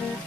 thank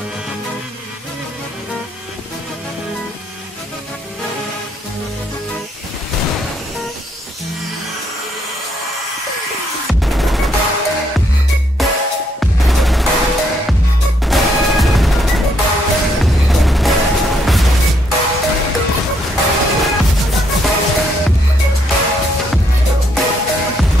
you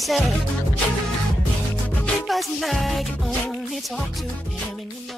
said it wasn't like you only talked to him and you